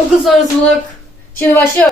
Okul sonrasılık. Şimdi başlıyor.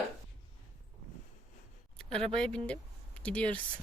Arabaya bindim. Gidiyoruz.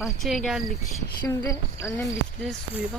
Bahçeye geldik. Şimdi annem bitkileri suluyor.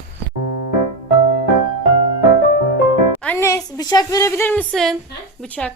Anne bıçak verebilir misin? Bıçak.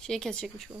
Şeyi kesecekmiş bu.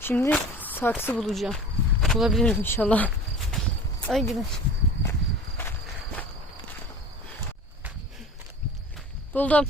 Şimdi saksı bulacağım. Bulabilirim inşallah. Ay güneş. Buldum.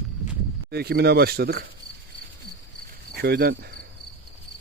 Ekimine başladık. Köyden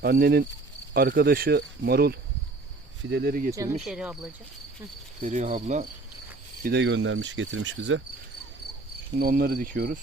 annenin arkadaşı Marul fideleri getirmiş. Feri ablacığım. Feriha abla fide göndermiş getirmiş bize. Şimdi onları dikiyoruz.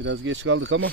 Biraz geç kaldık ama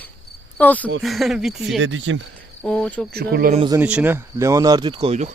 Olsun. Olsun. Bitecek. fide dikim Oo çok güzel. çukurlarımızın ya. içine leonardit koyduk.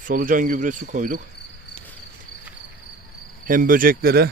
Solucan gübresi koyduk. Hem böceklere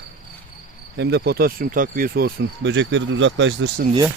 hem de potasyum takviyesi olsun. Böcekleri de uzaklaştırsın diye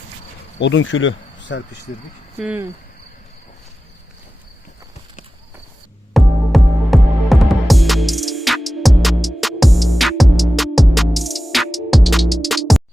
odun külü serpiştirdik. Hmm.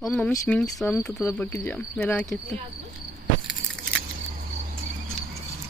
Olmamış minik soğanın tadına bakacağım. Merak ettim.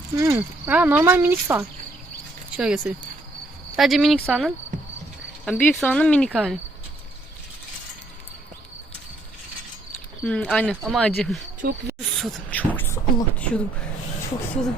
Hmm. Ha, normal minik soğan. Şöyle göstereyim. Sadece minik soğanın yani büyük soğanın minik hali. Hmm, aynı ama acı. Çok susadım. Çok susadım. Allah düşüyordum. Çok susadım.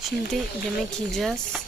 Şimdi yemek yiyeceğiz.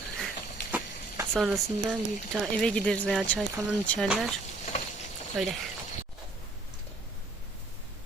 Sonrasında bir, bir daha eve gideriz veya çay falan içerler. Öyle.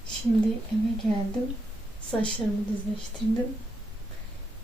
Şimdi eve geldim. Saçlarımı düzleştirdim.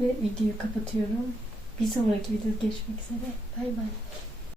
Ve videoyu kapatıyorum. Bir sonraki videoda görüşmek üzere. Bay bay.